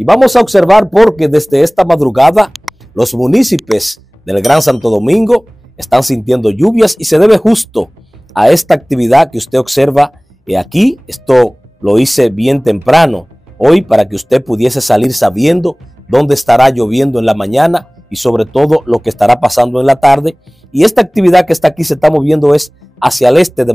Y vamos a observar porque desde esta madrugada los municipios del Gran Santo Domingo están sintiendo lluvias y se debe justo a esta actividad que usted observa aquí. Esto lo hice bien temprano hoy para que usted pudiese salir sabiendo dónde estará lloviendo en la mañana y sobre todo lo que estará pasando en la tarde. Y esta actividad que está aquí se está moviendo es hacia el este, de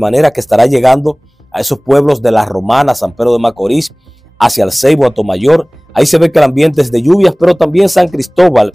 manera que estará llegando a esos pueblos de la Romana, San Pedro de Macorís, hacia el Ceibo, Mayor. Ahí se ve que el ambiente es de lluvias, pero también San Cristóbal,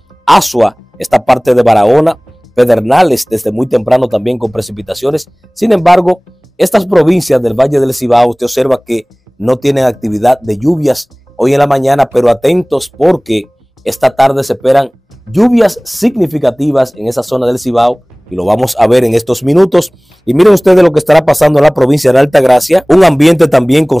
Asua, esta parte de Barahona, Pedernales desde muy temprano también con precipitaciones. Sin embargo, estas provincias del Valle del Cibao, usted observa que no tienen actividad de lluvias hoy en la mañana, pero atentos porque esta tarde se esperan lluvias significativas en esa zona del Cibao y lo vamos a ver en estos minutos. Y miren ustedes lo que estará pasando en la provincia de Altagracia, un ambiente también con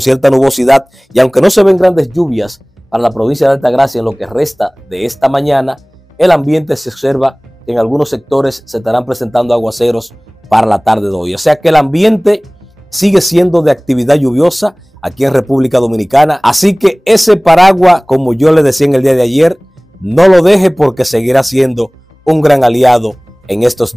cierta nubosidad y aunque no se ven grandes lluvias para la provincia de Altagracia en lo que resta de esta mañana, el ambiente se observa que en algunos sectores se estarán presentando aguaceros para la tarde de hoy. O sea que el ambiente sigue siendo de actividad lluviosa aquí en República Dominicana. Así que ese paraguas, como yo le decía en el día de ayer, no lo deje porque seguirá siendo un gran aliado en estos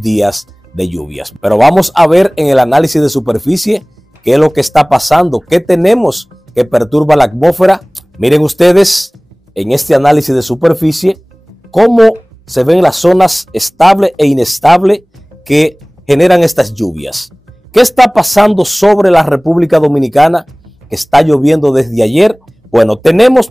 días de lluvias. Pero vamos a ver en el análisis de superficie qué es lo que está pasando, qué tenemos que perturba la atmósfera. Miren ustedes en este análisis de superficie cómo se ven las zonas estable e inestable que generan estas lluvias. ¿Qué está pasando sobre la República Dominicana? Que está lloviendo desde ayer. Bueno, tenemos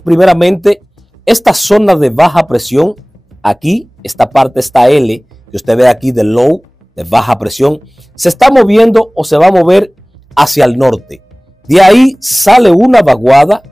primeramente esta zona de baja presión. Aquí, esta parte está L, que usted ve aquí de low, de baja presión. Se está moviendo o se va a mover hacia el norte. De ahí sale una vaguada,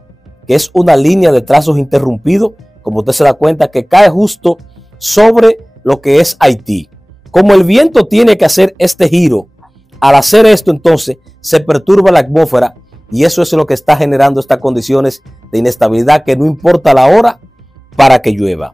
que es una línea de trazos interrumpidos, como usted se da cuenta, que cae justo sobre lo que es Haití. Como el viento tiene que hacer este giro al hacer esto, entonces, se perturba la atmósfera y eso es lo que está generando estas condiciones de inestabilidad que no importa la hora para que llueva.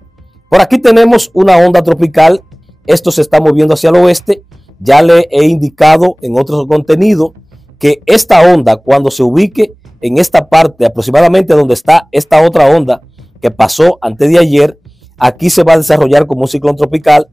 Por aquí tenemos una onda tropical. Esto se está moviendo hacia el oeste. Ya le he indicado en otro contenido que esta onda, cuando se ubique en esta parte, aproximadamente donde está esta otra onda que pasó antes de ayer, aquí se va a desarrollar como un ciclón tropical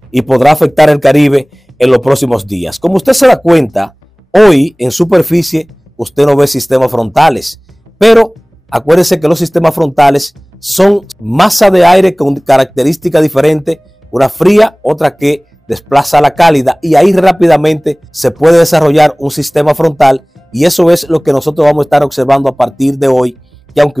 y podrá afectar el Caribe en los próximos días. Como usted se da cuenta, hoy en superficie usted no ve sistemas frontales, pero acuérdese que los sistemas frontales son masa de aire con características diferentes, una fría, otra que desplaza la cálida y ahí rápidamente se puede desarrollar un sistema frontal y eso es lo que nosotros vamos a estar observando a partir de hoy, que aunque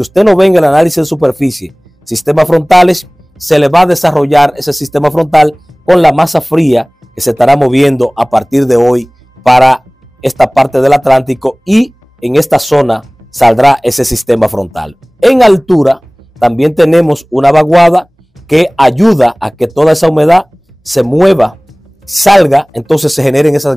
usted no venga el análisis de superficie, sistemas frontales, se le va a desarrollar ese sistema frontal con la masa fría que se estará moviendo a partir de hoy para esta parte del Atlántico y en esta zona saldrá ese sistema frontal. En altura también tenemos una vaguada que ayuda a que toda esa humedad se mueva, salga, entonces se generen esas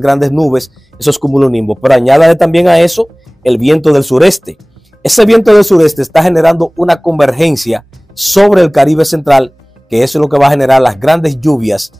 grandes nubes, esos cumulonimbos. Pero añádale también a eso el viento del sureste. Ese viento del sureste está generando una convergencia sobre el Caribe central, que eso es lo que va a generar las grandes lluvias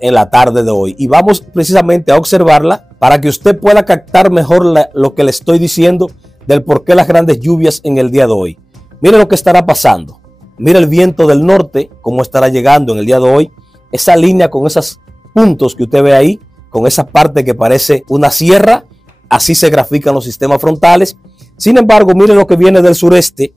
en la tarde de hoy. Y vamos precisamente a observarla para que usted pueda captar mejor lo que le estoy diciendo del por qué las grandes lluvias en el día de hoy. Mire lo que estará pasando. Mire el viento del norte, cómo estará llegando en el día de hoy. Esa línea con esos puntos que usted ve ahí, con esa parte que parece una sierra, así se grafican los sistemas frontales. Sin embargo, mire lo que viene del sureste,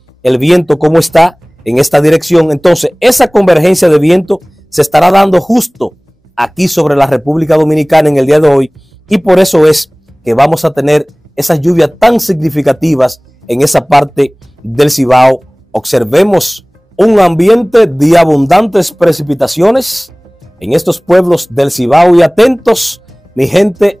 el viento cómo está en esta dirección. Entonces, esa convergencia de viento se estará dando justo aquí sobre la República Dominicana en el día de hoy y por eso es que vamos a tener esas lluvias tan significativas en esa parte del Cibao. Observemos un ambiente de abundantes precipitaciones en estos pueblos del Cibao y atentos mi gente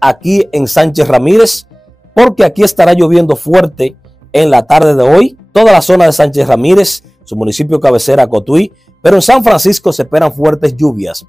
aquí en Sánchez Ramírez porque aquí estará lloviendo fuerte en la tarde de hoy. Toda la zona de Sánchez Ramírez, su municipio cabecera Cotuí, pero en San Francisco se esperan fuertes lluvias.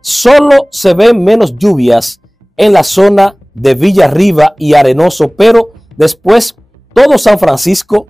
Solo se ven menos lluvias en la zona de Villa Arriba y Arenoso, pero después todo San Francisco,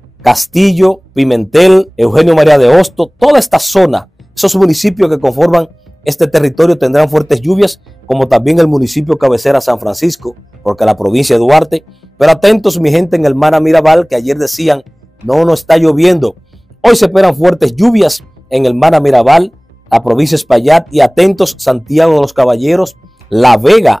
Castillo, Pimentel, Eugenio María de Hosto, toda esta zona, esos municipios que conforman este territorio tendrán fuertes lluvias, como también el municipio cabecera San Francisco, porque la provincia de Duarte. Pero atentos mi gente en el Mara Mirabal, que ayer decían, no, no está lloviendo. Hoy se esperan fuertes lluvias en el Mana Mirabal, la provincia de y atentos Santiago de los Caballeros, La Vega,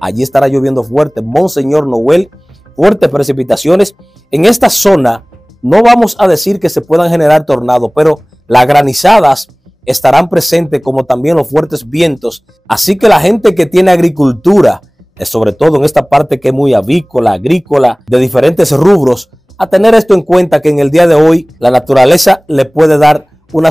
allí estará lloviendo fuerte, Monseñor Noel, fuertes precipitaciones. En esta zona no vamos a decir que se puedan generar tornados, pero las granizadas estarán presentes como también los fuertes vientos. Así que la gente que tiene agricultura, eh, sobre todo en esta parte que es muy avícola, agrícola, de diferentes rubros, a tener esto en cuenta que en el día de hoy la naturaleza le puede dar una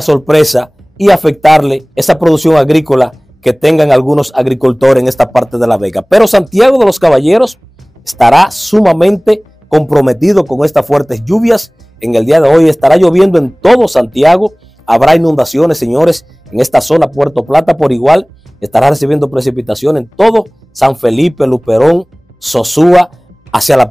sorpresa y afectarle esa producción agrícola que tengan algunos agricultores en esta parte de la Vega. Pero Santiago de los Caballeros estará sumamente comprometido con estas fuertes lluvias. En el día de hoy estará lloviendo en todo Santiago. Habrá inundaciones, señores, en esta zona Puerto Plata por igual. Estará recibiendo precipitación en todo San Felipe, Luperón, Sosúa, hacia la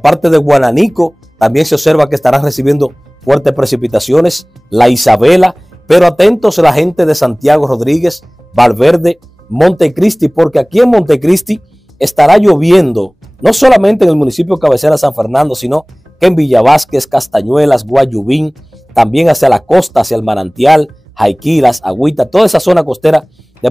parte de Guananico. También se observa que estará recibiendo fuertes precipitaciones. La Isabela, pero atentos la gente de Santiago Rodríguez, Valverde, Montecristi, porque aquí en Montecristi estará lloviendo, no solamente en el municipio cabecera San Fernando, sino que en Villavásquez, Castañuelas, Guayubín, también hacia la costa, hacia el manantial, Jaiquilas, Agüita, toda esa zona costera de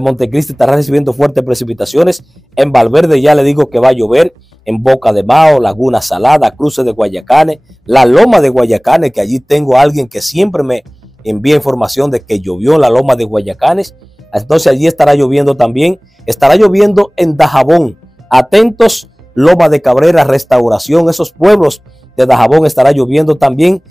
Montecristi estará recibiendo fuertes precipitaciones. En Valverde ya le digo que va a llover. En Boca de Mao, Laguna Salada, Cruce de Guayacane, la Loma de Guayacane, que allí tengo a alguien que siempre me envía información de que llovió en la Loma de Guayacanes. Entonces allí estará lloviendo también. Estará lloviendo en Dajabón. Atentos, Loma de Cabrera, Restauración, esos pueblos de Dajabón estará lloviendo también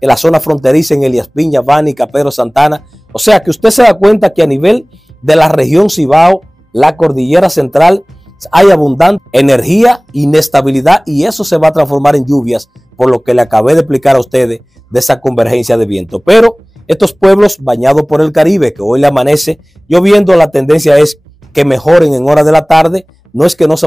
en la zona fronteriza en Elias Piña, Bani, Capero, Santana. O sea que usted se da cuenta que a nivel de la región Cibao, la cordillera central, hay abundante energía, inestabilidad y eso se va a transformar en lluvias, por lo que le acabé de explicar a ustedes de esa convergencia de viento. Pero estos pueblos bañados por el Caribe, que hoy le amanece lloviendo, la tendencia es que mejoren en hora de la tarde. No es que no se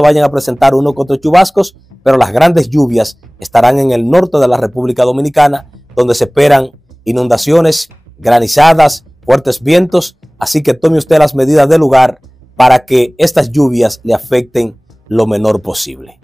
vayan a presentar uno contra chubascos, pero las grandes lluvias estarán en el norte de la República Dominicana, donde se esperan inundaciones, granizadas, fuertes vientos. Así que tome usted las medidas del lugar para que estas lluvias le afecten lo menor posible.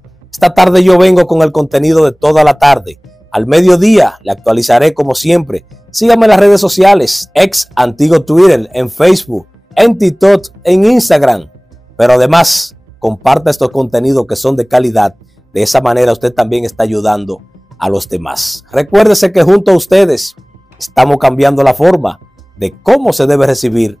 Esta tarde yo vengo con el contenido de toda la tarde. Al mediodía le actualizaré como siempre. Síganme en las redes sociales, ex antiguo Twitter, en Facebook, en TikTok, en Instagram. Pero además, comparta estos contenidos que son de calidad. De esa manera usted también está ayudando a los demás. Recuérdese que junto a ustedes estamos cambiando la forma de cómo se debe recibir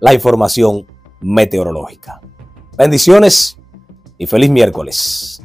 la información meteorológica. Bendiciones y feliz miércoles.